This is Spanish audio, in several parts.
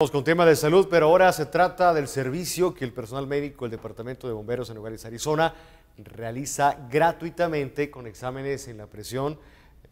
Con tema de salud, pero ahora se trata del servicio que el personal médico del Departamento de Bomberos en Nogales, Arizona, realiza gratuitamente con exámenes en la presión,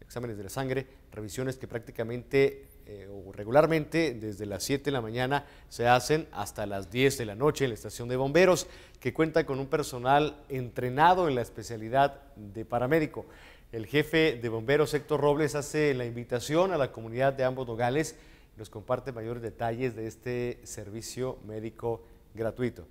exámenes de la sangre, revisiones que prácticamente eh, o regularmente desde las 7 de la mañana se hacen hasta las 10 de la noche en la estación de bomberos, que cuenta con un personal entrenado en la especialidad de paramédico. El jefe de bomberos, Héctor Robles, hace la invitación a la comunidad de ambos nogales nos comparte mayores detalles de este servicio médico gratuito.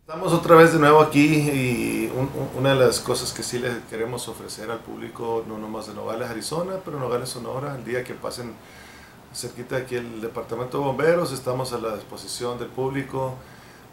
Estamos otra vez de nuevo aquí y una de las cosas que sí le queremos ofrecer al público, no nomás de Nogales, Arizona, pero Nogales, Sonora, el día que pasen cerquita aquí el departamento de bomberos, estamos a la disposición del público,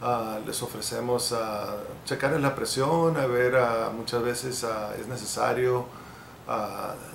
ah, les ofrecemos a uh, checar la presión, a ver, uh, muchas veces es necesario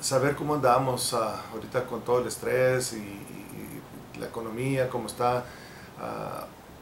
saber cómo andamos ahorita con todo el estrés y, la economía, cómo está.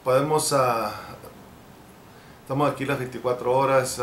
podemos, estamos aquí las 24 horas,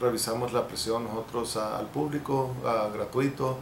revisamos la presión nosotros al público, gratuito,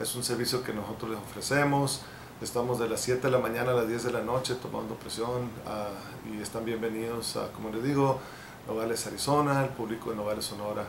es un servicio que nosotros les ofrecemos. Estamos de las 7 de la mañana a las 10 de la noche tomando presión ah, y están bienvenidos, como les digo, Nogales, Arizona, el público de Nogales, Sonora.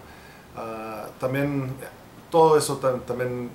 Ah, también todo eso también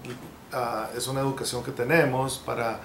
ah, es una educación que tenemos para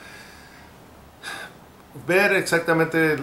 ver exactamente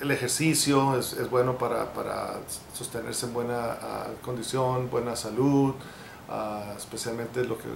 el ejercicio, es, es bueno para, para, sostenerse en buena condición, buena salud. Ah, especialmente lo que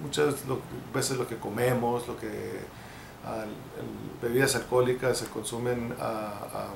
muchas veces lo que comemos, lo que bebidas alcohólicas se consumen ah,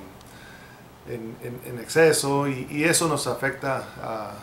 en, exceso y, eso nos afecta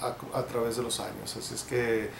a, través de los años. Así es que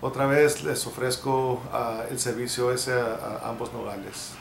otra vez les ofrezco el servicio ese a, ambos nogales.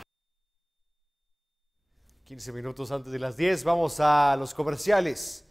15 minutos antes de las 10 vamos a los comerciales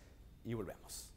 y volvemos.